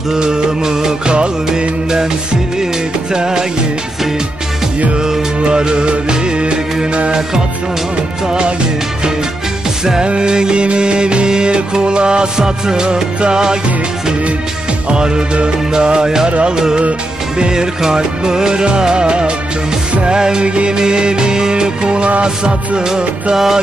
Adımı kalbinden silip de gittin Yılları bir güne katıp da gittin Sevgimi bir kula satıp da gittin Ardında yaralı bir kalp bıraktın Sevgimi bir kula satıp da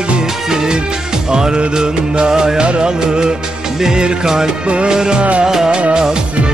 gittin Ardında yaralı bir kalp bıraktın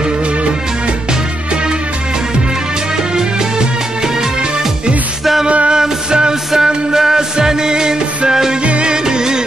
İstemem sevsen de senin sevgini.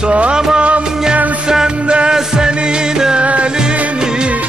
Tutamam gelsen de senin elini.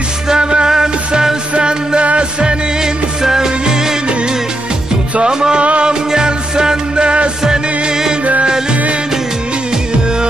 İstemem sevsen de senin sevgini. Tutamam gelsen de senin elini.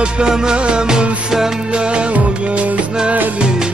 Öpemem ölsem de o gözlerini.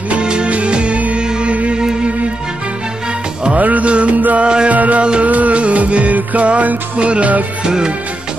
Ardında yaralı bir kalp bıraktın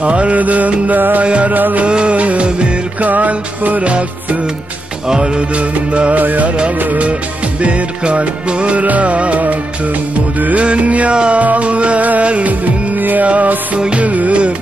Ardında yaralı bir kalp bıraktın Ardında yaralı bir kalp bıraktın Bu dünya ver dünyası gülüm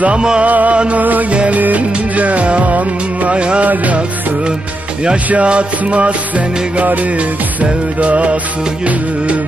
Zamanı gelince anlayacaksın Yaşatmaz seni garip sevdası gülüm.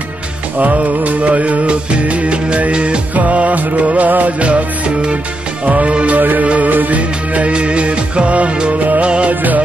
Ağlayıp inleyip kahrolacaksın. Ağlayıp inleyip kahrolacaksın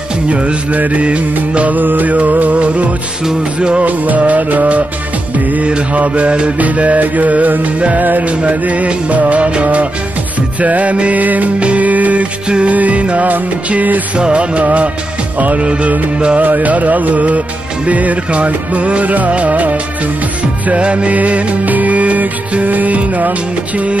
Gözlerim dalıyor uçsuz yollara. Bir haber bile göndermedin bana. Sitemim büyüktü inan ki sana. Ardında yaralı bir kalp bıraktım. Sitemim büyüktü inan ki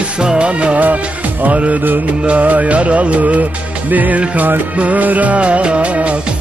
sana Ardında yaralı bir kalp bıraktım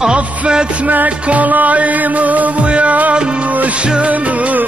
Affetmek kolay mı bu yanlışını?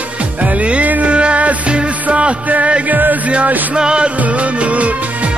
Elinle sil sahte gözyaşlarını.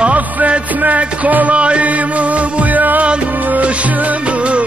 Affetmek kolay mı bu yanlışını?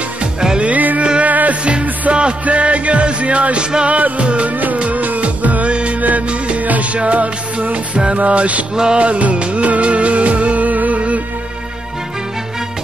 Elinle sil sahte gözyaşlarını Mi yaşarsın sen aşkları.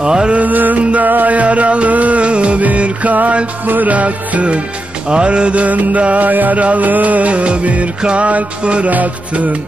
Ardında yaralı bir kalp bıraktın. Ardında yaralı bir kalp bıraktın.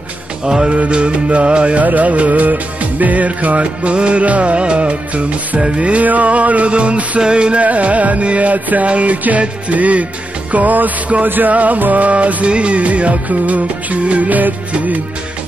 Ardında yaralı bir kalp bıraktım Seviyordun söyle niye terk ettin Koskoca maziyi yakıp kül ettin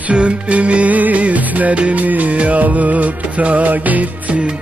Tüm ümitlerimi alıp da gittin.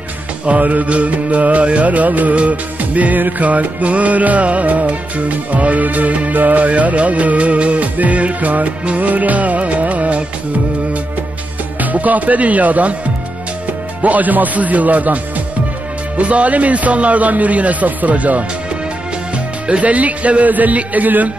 Ardında yaralı bir kalp bıraktın. Ardında yaralı bir kalp bıraktın. Bu kahpe dünyadan, bu acımasız yıllardan, bu zalim insanlardan bir gün hesap. Özellikle ve özellikle gülüm,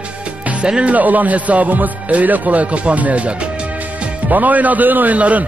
seninle olan hesabımız öyle kolay kapanmayacak. Bana oynadığın oyunların,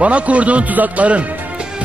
bana kurduğun tuzakların,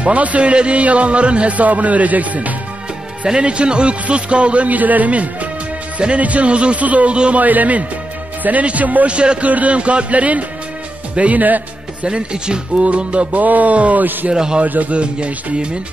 bana söylediğin yalanların hesabını vereceksin. Senin için uykusuz kaldığım gecelerimin, senin için huzursuz olduğum ailemin, senin için boş yere kırdığım kalplerin ve yine senin için uğrunda boş yere harcadığım gençliğimin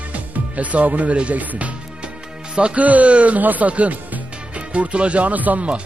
hesabını vereceksin. Sakın ha sakın kurtulacağını sanma.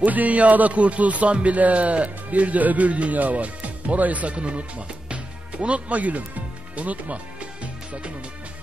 Bu dünyada kurtulsan bile bir de öbür dünya var. Orayı sakın unutma. Unutma gülüm. Unutma. Sakın unutma.